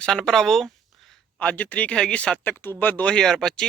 ਕਿਸਾਨ ਭਰਾਵੋ, ਅੱਜ ਤਰੀਕ ਹੈਗੀ 7 ਅਕਤੂਬਰ 2025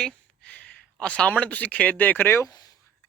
ਆ ਸਾਹਮਣੇ ਤੁਸੀਂ ਖੇਤ ਦੇਖ ਰਹੇ ਹੋ।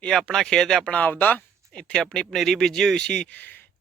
ਇਹ ਆਪਣਾ ਖੇਤ ਹੈ, ਆਪਣਾ ਆਪਦਾ। ਇੱਥੇ ਆਪਣੀ ਪਨੀਰੀ ਬੀਜੀ ਹੋਈ ਸੀ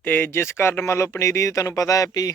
ਤੇ ਜਿਸ ਕਾਰਨ ਮੰਨ ਲਓ ਪਨੀਰੀ ਤੁਹਾਨੂੰ ਪਤਾ ਹੈ ਵੀ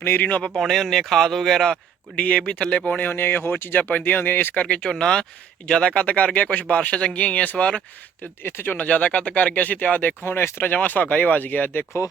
ਪਨੀਰੀ ਨੂੰ ਆਪਾਂ ਪਾਉਣੇ ਹੁੰਦੇ ਆ ਖਾਦ ਵਗੈਰਾ ਡੀਏਬੀ ਥੱਲੇ ਪਾਉਣੇ ਹੁੰਦੇ ਆ ਜਾਂ ਹੋਰ ਚੀਜ਼ਾਂ ਪੈਂਦੀਆਂ ਹੁੰਦੀਆਂ। ਇਸ ਕਰਕੇ ਝੋਨਾ ਜ਼ਿਆਦਾ ਕੱਦ ਕਰ ਗਿਆ ਕੁਝ ਬਾਰਿਸ਼ਾਂ ਚੰਗੀਆਂ ਹੋਈਆਂ ਇਸ ਵਾਰ ਤੇ ਇੱਥੇ ਝੋਨਾ ਜ਼ਿਆਦਾ ਕੱਦ ਕਰ ਗਿਆ ਸੀ ਤੇ ਆਹ ਦੇਖੋ ਹੁਣ ਇਸ ਤਰ੍ਹਾਂ ਜਮਾ ਸੁਹਾਗਾ ਹੀ ਵੱਜ ਗਿਆ। ਦੇਖੋ,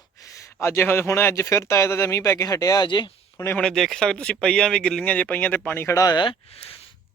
ਅੱਜ ਹੁਣ ਅੱਜ ਫਿਰ ਤਾਇਆ ਦਾ ਮੀਂਹ ਪੈ ਕੇ ਹਟਿਆ ਅਜੇ। ਹੁਣੇ ਹੁਣੇ ਦੇਖ ਸਕਦੇ ਤੁਸੀਂ ਪਈਆਂ ਵੀ ਗਿੱਲੀਆਂ ਜੇ ਪਈਆਂ ਤੇ ਪਾਣੀ ਖੜਾ ਹੋਇਆ ਹੈ।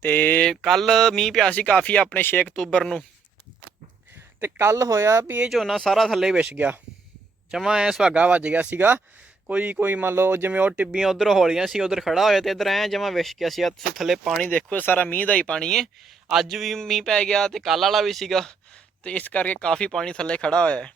ਤੇ ਕੱਲ ਮੀਂਹ ਪਿਆ ਸੀ ਕਾਫੀ ਆਪਣੇ 6 ਅਕਤੂਬਰ ਨੂੰ। ਤੇ ਕੱਲ ਹੋਇਆ ਵੀ ਇਹ ਝੋਨਾ ਸਾਰਾ ਥੱਲੇ ਵਿਛ ਗਿਆ। ਜਮਾ ਐ ਸੁਹਾਗਾ ਵੱਜ ਗਿਆ ਸੀਗਾ। ਕੋਈ ਕੋਈ ਮੰਨ ਲਓ ਜਿਵੇਂ ਉਹ ਟਿੱਬੀਆਂ ਉਧਰ ਹੌਲੀਆਂ ਸੀ, ਉਧਰ ਖੜਾ ਹੋਇਆ ਤੇ ਇਧਰ ਐ ਜਮਾ ਵਿਛ ਗਿਆ ਸੀ। ਆ ਤੁਸੀਂ ਥੱਲੇ ਪਾਣੀ ਦੇਖੋ, ਸਾਰਾ ਮੀਂਹ ਦਾ ਹੀ ਪਾਣੀ ਹੈ ਅੱਜ ਵੀ ਮੀਂਹ ਪੈ ਗਿਆ ਤੇ ਕੱਲ ਵਾਲਾ ਵੀ ਸੀਗਾ। ਤੇ ਇਸ ਕਰਕੇ ਕਾਫੀ ਪਾਣੀ ਥੱਲੇ ਖੜਾ ਹੋਇਆ ਹੈ।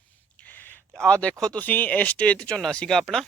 ਆ ਦੇਖੋ ਤੁਸੀਂ, ਇਸ ਸਟੇਜ ਤੇ ਝੋਨਾ ਸੀਗਾ ਆਪਣਾ।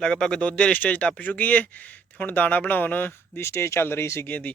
ਲਗਭਗ ਦੁੱਧ ਦੇ ਸਟੇਜ ਟੱਪ ਚੁੱਕੀ ਏ ਤੇ ਹੁਣ ਦਾਣਾ ਬਣਾਉਣ ਦੀ ਸਟੇਜ ਚੱਲ ਰਹੀ ਸੀਗੀ ਇਹਦੀ।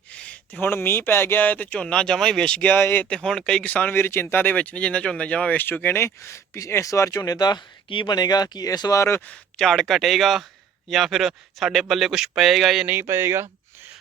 ਤੇ ਹੁਣ ਮੀਂਹ ਪੈ ਗਿਆ ਹੈ ਤੇ ਝੋਨਾ ਜਮਾ ਹੀ ਵਿਛ ਗਿਆ ਏ ਤੇ ਹੁਣ ਕਈ ਕਿਸਾਨ ਵੀਰ ਚਿੰਤਾ ਦੇ ਵਿੱਚ ਨੇ ਜਿੰਨਾ ਝੋਨਾ ਜਮਾ ਵਿਛ ਚੁੱਕੇ ਨੇ ਵੀ ਇਸ ਵਾਰ ਝੋਨੇ ਦਾ ਕੀ ਬਣੇਗਾ, ਕਿ ਇਸ ਵਾਰ ਝਾੜ ਘਟੇਗਾ ਜਾਂ ਫਿਰ ਸਾਡੇ ਪੱਲੇ ਕੁਝ ਪਏਗਾ ਜਾਂ ਨਹੀਂ ਪਏਗਾ।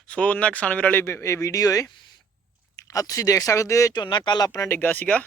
ਸੋ ਉਹਨਾਂ ਕਿਸਾਨ ਵੀਰ ਵਾਲੀ ਵੀ- ਇਹ ਵੀਡੀਓ ਏ। ਆ ਤੁਸੀਂ ਦੇਖ ਸਕਦੇ ਹੋ ਝੋਨਾ ਕੱਲ ਆਪਣਾ ਡਿੱਗਾ ਸੀਗਾ।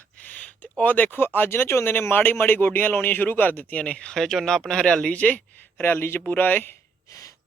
ਤੇ ਉਹ ਦੇਖੋ, ਅੱਜ ਨਾ ਝੋਨੇ ਨੇ ਮਾੜੀ ਮਾੜੀ ਗੋਡੀਆਂ ਲਾਉਣੀਆਂ ਸ਼ੁਰੂ ਕਰ ਦਿੱਤੀਆਂ ਨੇ। ਹਜੇ ਝੋਨਾ ਆਪਣਾ ਹਰਿਆਲੀ 'ਚ ਹਰਿਆਲੀ 'ਚ ਪੂਰਾ ਹੈ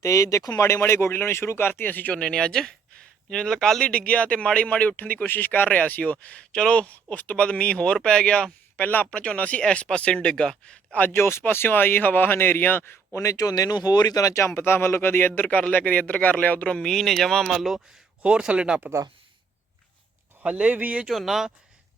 ਤੇ ਦੇਖੋ, ਮਾੜੀ ਮਾੜੀ ਗੋਡੀ ਲਾਉਣੀ ਸ਼ੁਰੂ ਕਰਤੀ ਅਸੀਂ ਝੋਨੇ ਨੇ ਅੱਜ। ਜਿਵੇਂ ਮਤਲਬ ਕੱਲ ਹੀ ਡਿੱਗਿਆ ਤੇ ਮਾੜੀ ਮਾੜੀ ਉੱਠਣ ਦੀ ਕੋਸ਼ਿਸ਼ ਕਰ ਰਿਹਾ ਸੀ ਉਹ। ਚਲੋ, ਉਸ ਤੋਂ ਬਾਅਦ ਮੀਂਹ ਹੋਰ ਪੈ ਗਿਆ। ਪਹਿਲਾਂ ਆਪਣਾ ਝੋਨਾ ਸੀ, ਇਸ ਪਾਸੇ ਨੂੰ ਡਿੱਗਾ। ਅੱਜ ਉਸ ਪਾਸਿਓਂ ਆਈ ਹਵਾ ਹਨੇਰੀਆਂ, ਉਹਨੇ ਝੋਨੇ ਨੂੰ ਹੋਰ ਹੀ ਤਰ੍ਹਾਂ ਚੰਪਤਾ, ਮਤਲਬ ਕਦੀ ਇੱਧਰ ਕਰ ਲਿਆ, ਕਦੀ ਇੱਧਰ ਕਰ ਲਿਆ, ਉਧਰੋਂ ਮੀਂਹ ਨੇ ਜਮਾ ਮੰਨ ਲਓ ਹੋਰ ਥੱਲੇ ਨੱਪਤਾ। ਹਲੇ ਵੀ ਇਹ ਝੋਨਾ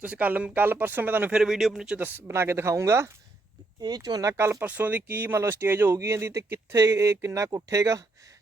ਤੁਸੀਂ ਕੱਲ ਕੱਲ ਪਰਸੋਂ ਮੈਂ ਤੁਹਾਨੂੰ ਫਿਰ ਵੀਡੀਓ ਵਿੱਚ ਦੱਸ, ਬਣਾ ਕੇ ਦਿਖਾਉਂਗਾ ਇਹ ਝੋਨਾ ਕੱਲ ਪਰਸੋਂ ਦੀ ਕੀ ਮਤਲਬ ਸਟੇਜ ਹੋਊਗੀ ਇਹਦੀ ਤੇ ਕਿੱਥੇ ਇਹ ਕਿੰਨਾ ਕੁੱਠੇਗਾ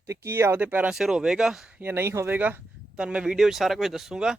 ਤੇ ਕੀ ਆਪਦੇ ਪੈਰਾਂ ਸਿਰ ਹੋਵੇਗਾ ਜਾਂ ਨਹੀਂ ਹੋਵੇਗਾ, ਤੁਹਾਨੂੰ ਮੈਂ ਵੀਡੀਓ ਵਿੱਚ ਸਾਰਾ ਕੁਝ ਦੱਸੂਗਾ।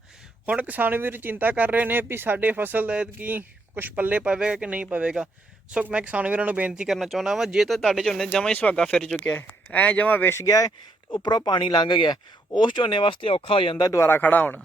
ਹੁਣ ਕਿਸਾਨ ਵੀਰ ਚਿੰਤਾ ਕਰ ਰਹੇ ਨੇ ਵੀ ਸਾਡੇ ਫਸਲ ਕੀ ਕੁਝ ਪੱਲੇ ਪਵੇਗਾ ਕਿ ਨਹੀਂ ਪਵੇਗਾ। ਸੋ ਮੈਂ ਕਿਸਾਨ ਵੀਰਾਂ ਨੂੰ ਬੇਨਤੀ ਕਰਨਾ ਚਾਹੁੰਦਾ ਵਾਂ, ਜੇ ਤਾਂ ਤੁਹਾਡੇ ਝੋਨੇ ਜਮਾ ਹੀ ਸੁਹਾਗਾ ਫਿਰ ਚੁੱਕਿਆ ਹੈ। ਐ ਜਮਾ ਵਿਛ ਗਿਆ ਹੈ, ਉੱਪਰੋਂ ਪਾਣੀ ਲੰਘ ਗਿਆ ਉਸ ਝੋਨੇ ਵਾਸਤੇ ਔਖਾ ਹੋ ਜਾਂਦਾ ਦੁਬਾਰਾ ਖੜਾ ਹੋਣਾ।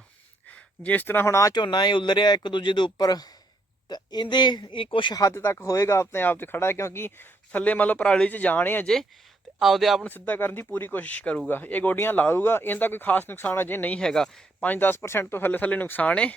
ਜਿਸ ਤਰ੍ਹਾਂ ਹੁਣ ਆ ਝੋਨਾ ਇਹ ਉਲਰਿਆ ਇੱਕ ਦੂਜੇ ਦੇ ਉੱਪਰ, ਤਾਂ ਇਹਦੇ ਇਹ ਕੁਝ ਹੱਦ ਤੱਕ ਹੋਏਗਾ ਆਪਣੇ ਆਪ ਤੇ ਖੜਾ, ਕਿਉਂਕਿ ਥੱਲੇ ਮਤਲਬ ਪਰਾਲੀ 'ਚ ਜਾਣੇ ਅਜੇ ਤੇ ਆਪਦੇ ਆਪ ਨੂੰ ਸਿੱਧਾ ਕਰਨ ਦੀ ਪੂਰੀ ਕੋਸ਼ਿਸ਼ ਕਰੂਗਾ। ਇਹ ਗੋਡੀਆਂ ਲਾਊਗਾ, ਇਹਦਾ ਕੋਈ ਖਾਸ ਨੁਕਸਾਨ ਅਜੇ ਨਹੀਂ ਹੈਗਾ। 5-10% ਤੋਂ ਥੱਲੇ ਥੱਲੇ ਨੁਕਸਾਨ ਹੈ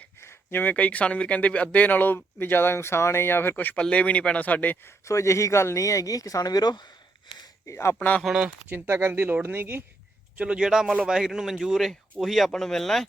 ਜਿਵੇਂ ਕਈ ਕਿਸਾਨ ਵੀਰ ਕਹਿੰਦੇ ਵੀ ਅੱਧੇ ਨਾਲੋਂ ਵੀ ਜ਼ਿਆਦਾ ਨੁਕਸਾਨ ਹੈ ਜਾਂ ਫਿਰ ਕੁਝ ਪੱਲੇ ਵੀ ਨਹੀਂ ਪੈਣਾ ਸਾਡੇ। ਸੋ ਅਜਿਹੀ ਗੱਲ ਨਹੀਂ ਹੈਗੀ ਕਿਸਾਨ ਵੀਰੋ। ਆਪਣਾ ਹੁਣ ਚਿੰਤਾ ਕਰਨ ਦੀ ਲੋੜ ਨਹੀਂਗੀ। ਚਲੋ ਜਿਹੜਾ ਮੰਨ ਲਓ ਵਾਹਿਗੁਰੂ ਨੂੰ ਮਨਜ਼ੂਰ ਹੈ ਉਹੀ ਆਪਾਂ ਨੂੰ ਮਿਲਣਾ ਹੈ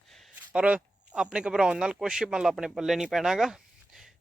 ਪਰ ਆਪਣੇ ਘਬਰਾਉਣ ਨਾਲ ਕੁਛ ਮੰਨ ਲਓ ਆਪਣੇ ਪੱਲੇ ਨਹੀਂ ਪੈਣਾਗਾ।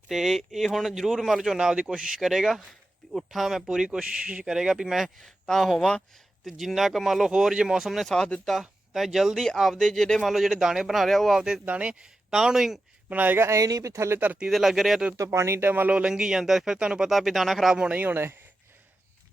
ਤੇ ਇਹ ਹੁਣ ਜ਼ਰੂਰ ਮੰਨ ਲਓ ਝੋਨਾ ਆਪਦੀ ਕੋਸ਼ਿਸ਼ ਕਰੇਗਾ ਵੀ ਉੱਠਾਂ, ਮੈਂ ਪੂਰੀ ਕੋਸ਼ਿਸ਼ ਕਰੇਗਾ ਵੀ ਮੈਂ ਤਾਂ ਹੋਵਾਂ। ਤੇ ਜਿੰਨਾ ਕੁ ਮੰਨ ਲਓ ਹੋਰ ਜੇ ਮੌਸਮ ਨੇ ਸਾਥ ਦਿੱਤਾ, ਤਾਂ ਜਲਦੀ ਆਪਦੇ ਜਿਹੜੇ ਮੰਨ ਲਓ ਜਿਹੜੇ ਦਾਣੇ ਬਣਾ ਰਿਹਾ, ਉਹ ਆਪਦੇ ਦਾਣੇ ਤਾਂ ਨੂੰ ਹੀ ਬਣਾਏਗਾ। ਐ ਨਹੀਂ ਵੀ ਥੱਲੇ ਧਰਤੀ ਤੇ ਲੱਗ ਰਿਹਾ ਤੇ ਉੱਤੋਂ ਪਾਣੀ ਤਾਂ ਮੰਨ ਲਓ ਲੰਘੀ ਜਾਂਦਾ, ਫਿਰ ਤੁਹਾਨੂੰ ਪਤਾ ਵੀ ਦਾਣਾ ਖਰਾਬ ਹੋਣਾ ਹੀ ਹੋਣਾ। ਹੈ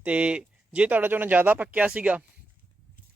ਤੇ ਜੇ ਤੁਹਾਡਾ ਝੋਨਾ ਜ਼ਿਆਦਾ ਪੱਕਿਆ ਸੀਗਾ,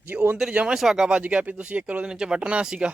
ਜੇ ਉਹਦੇ ਜਮਾਂ ਸੁਹਾਗਾ ਵੱਜ ਗਿਆ ਵੀ ਤੁਸੀਂ ਇੱਕ ਕਿਲੋ ਦੇ ਵਿੱਚ ਵੱਢਣਾ ਸੀਗਾ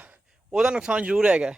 ਉਹਦਾ ਨੁਕਸਾਨ ਜ਼ਰੂਰ ਹੈਗਾ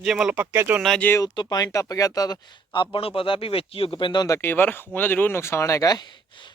ਜੇ ਮਤਲਬ ਪੱਕਿਆ ਝੋਨਾ ਹੈ, ਜੇ ਉੱਤੋਂ ਪਾਣੀ ਟੱਪ ਗਿਆ ਤਾਂ ਆਪਾਂ ਨੂੰ ਪਤਾ ਵੀ ਵਿੱਚ ਹੀ ਉੱਗ ਪੈਂਦਾ ਹੁੰਦਾ ਕਈ ਵਾਰ ਉਹਦਾ ਜ਼ਰੂਰ ਨੁਕਸਾਨ ਹੈਗਾ ਹੈ।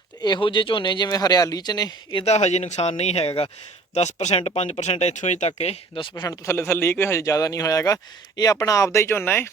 ਤੇ ਇਹੋ ਜਿਹੇ ਝੋਨੇ ਜਿਵੇਂ ਹਰਿਆਲੀ 'ਚ ਨੇ ਇਹਦਾ ਹਜੇ ਨੁਕਸਾਨ ਨਹੀਂ ਹੈਗਾ। 10% 5% ਇੱਥੋਂ ਹੀ ਤੱਕ ਹੈ। 10% ਤੋਂ ਥੱਲੇ ਥੱਲੇ ਕੋਈ ਹਜੇ ਜ਼ਿਆਦਾ ਨਹੀਂ ਹੋਇਆਗਾ। ਇਹ ਆਪਣਾ ਆਪਦਾ ਹੀ ਝੋਨਾ ਹੈ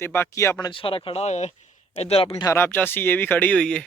ਤੇ ਬਾਕੀ ਆਪਣਾ ਸਾਰਾ ਖੜਾ ਹੋਇਆ ਹੈ ਇੱਧਰ ਆਪਣੀ 1885 ਇਹ ਵੀ ਖੜੀ ਹੋਈ ਹੈ।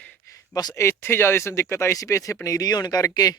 ਬਸ ਇੱਥੇ ਜ਼ਿਆਦਾ ਇਸ ਦਿੱਕਤ ਆਈ ਸੀ ਵੀ ਇੱਥੇ ਪਨੀਰੀ ਹੋਣ ਕਰਕੇ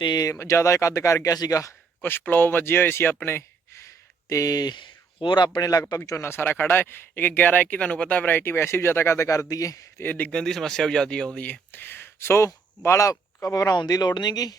ਤੇ ਜ਼ਿਆਦਾ ਕੱਦ ਕਰ ਗਿਆ ਸੀਗਾ। ਕੁਝ ਪਲੋ ਵੱਜੇ ਹੋਏ ਸੀ ਆਪਣੇ। ਤੇ ਹੋਰ ਆਪਣੇ ਲਗਭਗ ਝੋਨਾ ਸਾਰਾ ਖੜਾ ਹੈ। ਇੱਕ 11 21 ਤੁਹਾਨੂੰ ਪਤਾ ਵੈਰਾਈਟੀ ਵੈਸੇ ਵੀ ਜ਼ਿਆਦਾ ਕੱਦ ਕਰਦੀ ਹੈ ਤੇ ਇਹ ਡਿੱਗਣ ਦੀ ਸਮੱਸਿਆ ਵੀ ਜ਼ਿਆਦਾ ਆਉਂਦੀ ਹੈ ਸੋ ਬਾਲਾ ਘਬਰਾਉਣ ਦੀ ਲੋੜ ਨਹੀਂਗੀ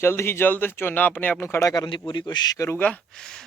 ਜਲਦ ਹੀ ਜਲਦ ਝੋਨਾ ਆਪਣੇ ਆਪ ਨੂੰ ਖੜਾ ਕਰਨ ਦੀ ਪੂਰੀ ਕੋਸ਼ਿਸ਼ ਕਰੂਗਾ।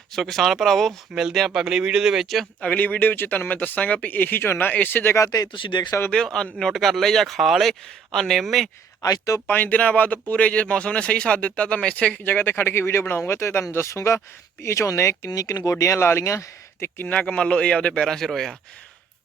ਸੋ ਕਿਸਾਨ ਭਰਾਵੋ, ਮਿਲਦੇ ਹਾਂ ਆਪਾਂ ਅਗਲੀ ਵੀਡੀਓ ਦੇ ਵਿੱਚ। ਅਗਲੀ ਵੀਡੀਓ ਵਿੱਚ ਤੁਹਾਨੂੰ ਮੈਂ ਦੱਸਾਂਗਾ ਵੀ ਇਹੀ ਝੋਨਾ ਇਸੇ ਜਗ੍ਹਾ ਤੇ ਤੁਸੀਂ ਦੇਖ ਸਕਦੇ ਹੋ। ਨੋਟ ਕਰ ਲਏ ਜਾਂ ਖਾ ਲਏ ਆ ਨਿੰਮੇ। ਅੱਜ ਤੋਂ 5 ਦਿਨਾਂ ਬਾਅਦ ਪੂਰੇ ਜੇ ਮੌਸਮ ਨੇ ਸਹੀ ਸਾਥ ਦਿੱਤਾ ਤਾਂ ਮੈਂ ਇਸੇ ਜਗ੍ਹਾ ਤੇ ਖੜ ਕੇ ਵੀਡੀਓ ਬਣਾਉਂਗਾ ਤੇ ਤੁਹਾਨੂੰ ਦੱਸੂਗਾ ਵੀ ਇਹ ਝੋਨੇ ਕਿੰਨੀ ਕਿੰਨ ਗੋਡੀਆਂ ਲਾ ਲੀਆਂ ਤੇ ਕਿੰਨਾ ਕੁ ਮੰਨ ਲਓ ਇਹ ਆਪਦੇ ਪੈਰਾਂ ਸਿਰ ਹੋਇਆ।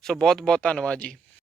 ਸੋ ਬਹੁਤ ਬਹੁਤ ਧੰਨਵਾਦ ਜੀ।